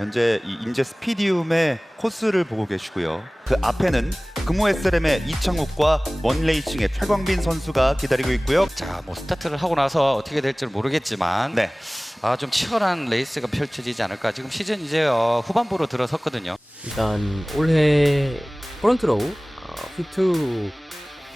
현재 이 인제 스피디움의 코스를 보고 계시고요. 그 앞에는 금호 SRM의 이창욱과 원레이싱의 최광빈 선수가 기다리고 있고요. 자, 뭐 스타트를 하고 나서 어떻게 될지 모르겠지만 네. 아, 좀 치열한 레이스가 펼쳐지지 않을까. 지금 시즌 이제 어, 후반부로 들어섰거든요. 일단 올해 프론트로우 어, P2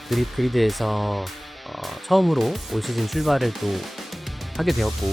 그립 그리드에서 어, 처음으로 올 시즌 출발을 또 하게 되었고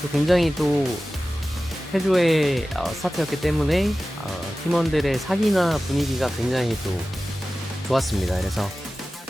또 굉장히 또 해조의 어, 스타트였기 때문에 어, 팀원들의 사기나 분위기가 굉장히 또 좋았습니다. 그래서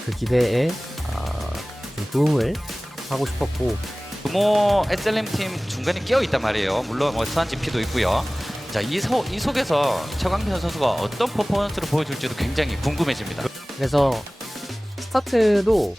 그 기대에 어, 좀 도움을 하고 싶었고 금호 SLM 팀 중간에 끼어 있단 말이에요. 물론 뭐 스완 GP도 있고요. 자, 이, 소, 이 속에서 최광빈 선수가 어떤 퍼포먼스를 보여줄지도 굉장히 궁금해집니다. 그래서 스타트도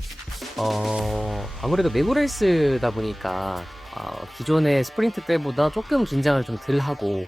어 아무래도 메모레이스다 보니까 어, 기존의 스프린트 때보다 조금 긴장을 좀 덜 하고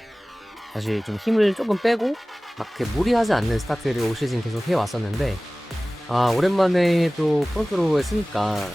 사실 좀 힘을 조금 빼고 막 무리하지 않는 스타트를 올 시즌 계속 해왔었는데 아 오랜만에 또 프론트로 했으니까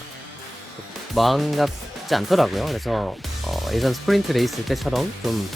마음 같지 않더라고요. 그래서 어, 예전 스프린트 레이스 때처럼 좀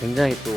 굉장히 또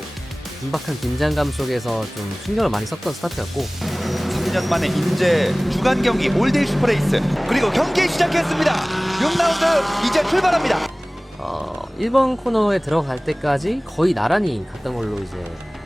긴박한 긴장감 속에서 좀 신경을 많이 썼던 스타트였고 3년 만에 인제 주간 경기 올데이 슈퍼레이스 그리고 경기 시작했습니다. 6라운드 이제 출발합니다. 어, 1번 코너에 들어갈 때까지 거의 나란히 갔던 걸로 이제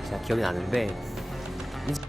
제가 기억이 나는데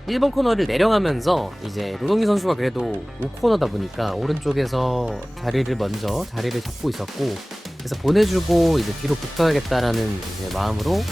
1번 코너를 내려가면서 이제 노동기 선수가 그래도 우코너다 보니까 오른쪽에서 자리를 먼저 자리를 잡고 있었고 그래서 보내주고 이제 뒤로 붙어야겠다라는 이제 마음으로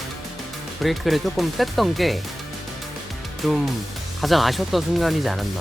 브레이크를 조금 뗐던 게 좀 가장 아쉬웠던 순간이지 않았나.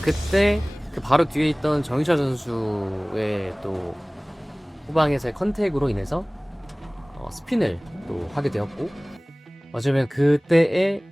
그때 그 바로 뒤에 있던 정희철 선수의 또 후방에서의 컨택으로 인해서 어, 스핀을 또 하게 되었고 어쩌면 그때의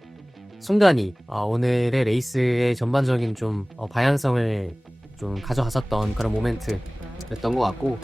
순간이 어, 오늘의 레이스의 전반적인 좀 어, 방향성을 좀 가져갔었던 그런 모멘트였던 것 같고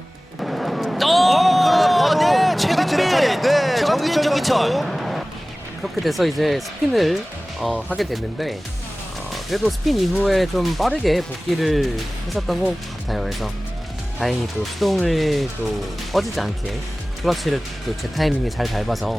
어, 네, 최광빈! 네, 최광빈, 정기철 정기철. 선수. 그렇게 돼서 이제 스핀을 어, 하게 됐는데 어, 그래도 스핀 이후에 좀 빠르게 복귀를 했었던 것 같아요. 그래서 다행히 또 수동을 또 꺼지지 않게 클러치를 또 제 타이밍에 잘 밟아서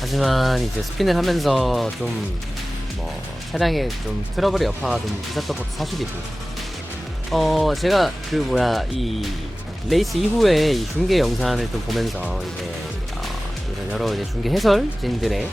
하지만 이제 스핀을 하면서 좀 뭐 차량에 좀 트러블의 여파가 좀 있었던 것도 사실이고 어 제가 그 뭐야 이 레이스 이후에 이 중계 영상을 좀 보면서 이제 어, 이런 여러 이제 중계 해설진들의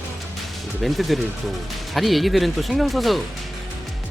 이제 멘트들을 또 자리 얘기들은 또 신경 써서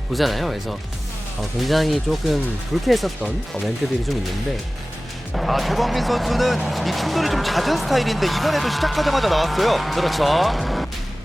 보잖아요. 그래서 어, 굉장히 조금 불쾌했었던 어, 멘트들이 좀 있는데 아, 최광빈 선수는 이 충돌이 좀 잦은 스타일인데 이번에도 시작하자마자 나왔어요. 그렇죠.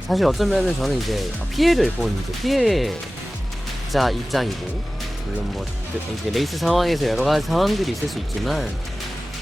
사실 어쩌면은 저는 이제 피해를 본 이제 피해자 입장이고 물론 뭐 이제 레이스 상황에서 여러 가지 상황들이 있을 수 있지만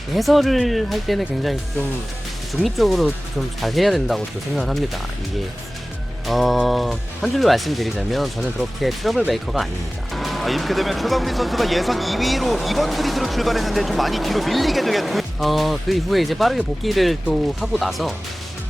해설을 할 때는 굉장히 좀 중립적으로 좀 잘 해야 된다고 또 생각을 합니다. 이게 어, 한 줄로 말씀드리자면 저는 그렇게 트러블 메이커가 아닙니다. 아, 이렇게 되면 최광빈 선수가 예선 2위로 2번 그리드로 출발했는데 좀 많이 뒤로 밀리게 되겠고요. 어, 그 이후에 이제 빠르게 복귀를 또 하고 나서,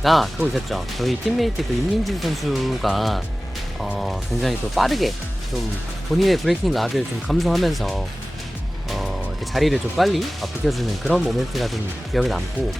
아, 그거 있었죠. 저희 팀메이트 그 임민진 선수가, 어, 굉장히 또 빠르게 좀 본인의 브레이킹 락을 좀 감소하면서, 어, 이렇게 자리를 좀 빨리 어, 비켜주는 그런 모멘트가 좀 기억에 남고,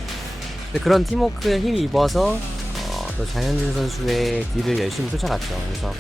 근데 그런 팀워크에 힘이 입어서, 어, 또 장현진 선수의 뒤를 열심히 쫓아갔죠. 그래서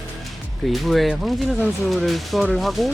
그 이후에 황진우 선수를 추월을 하고,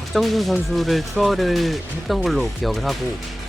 박정준 선수를 추월을 했던 걸로 기억을 하고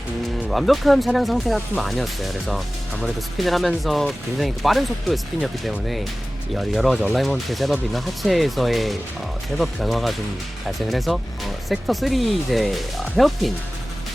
음, 완벽한 차량 상태가 좀 아니었어요. 그래서 아무래도 스핀을 하면서 굉장히 또 빠른 속도의 스핀이었기 때문에 여러 여러 가지 얼라이먼트 셋업이나 하체에서의 어, 셋업 변화가 좀 발생을 해서 어, 섹터 3 이제 어, 헤어핀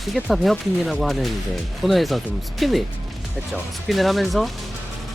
시계탑 헤어핀이라고 하는 이제 코너에서 좀 스핀을 했죠. 스핀을 하면서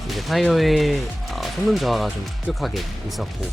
이제 타이어의 어, 성능 저하가 좀 급격하게 있었고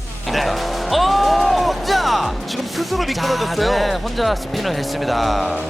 어! 혼자 지금 스스로 미끄러졌어요. 네, 혼자 스핀을 했습니다.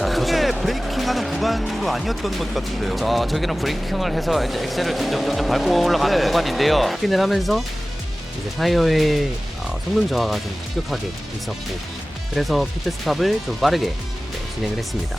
자, 크게 브레이킹하는 구간도 아니었던 것 같은데요. 저, 저기는 브레이킹을 해서 이제 엑셀을 점점 점점 밟고 올라가는 네. 구간인데요. 스핀을 하면서 이제 타이어의 어, 성능 저하가 좀 급격하게 있었고 그래서 피트 스탑을 좀 빠르게 네, 진행을 했습니다.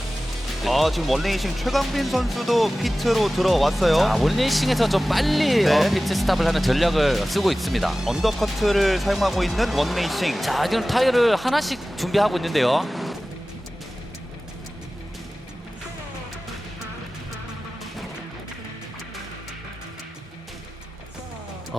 아 지금 원레이싱 최강빈 선수도 피트로 들어왔어요. 자, 원레이싱에서 좀 빨리 네. 어, 피트 스탑을 하는 전략을 쓰고 있습니다. 언더커트를 사용하고 있는 원레이싱. 자, 지금 타이어를 하나씩 준비하고 있는데요.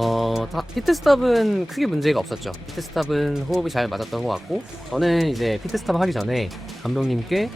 어, 다- 피트스탑은 크게 문제가 없었죠. 피트스탑은 호흡이 잘 맞았던 것 같고, 저는 이제 피트스탑 하기 전에 감독님께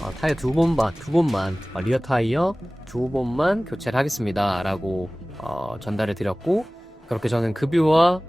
어, 타이어 두 번만, 두 번만, 어, 리어 타이어 두 번만 교체를 하겠습니다. 라고 어, 전달을 드렸고, 그렇게 저는 급유와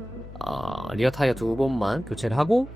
어, 리어 타이어 두 번만 교체를 하고,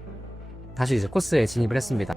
다시 이제 코스에 진입을 했습니다.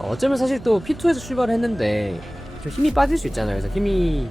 어, 어쩌면 사실 또 P2에서 출발을 했는데 좀 힘이 빠질 수 있잖아요. 그래서 힘이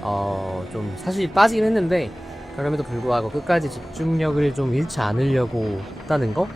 어, 좀 사실 빠지긴 했는데 그럼에도 불구하고 끝까지 집중력을 좀 잃지 않으려고 했다는 거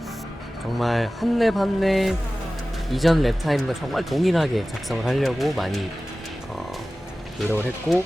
정말 한 랩 한 랩 이전 랩 타임과 정말 동일하게 작성을 하려고 많이 어, 노력을 했고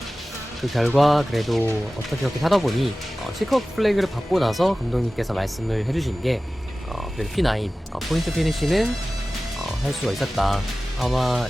그 결과 그래도 어떻게 어떻게 하다 보니 어, 시커 플래그를 받고 나서 감독님께서 말씀을 해주신 게 어, 그래도 P9 어, 포인트 피니시는 어, 할 수가 있었다. 아마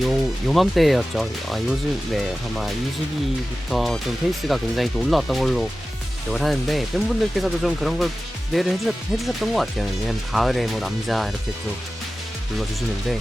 요 요맘때였죠. 아, 요즘 네 아마 이 시기부터 좀 페이스가 굉장히 또 올라왔던 걸로 기억을 하는데 팬분들께서도 좀 그런 걸 기대를 해주셨, 해주셨던 것 같아요. 왜냐면 가을에 뭐 남자 이렇게 쭉 불러주시는데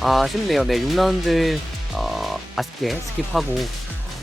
아, 아쉽네요. 네 6라운드 어, 아쉽게 스킵하고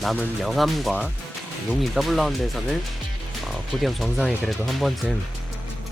남은 영암과 용인 더블 라운드에서는 어, 포디엄 정상에 그래도 한 번쯤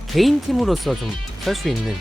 개인 팀으로서 좀 설 수 있는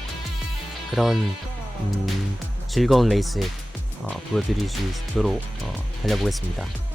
그런 음, 즐거운 레이스 어, 보여드릴 수 있도록 어, 달려보겠습니다.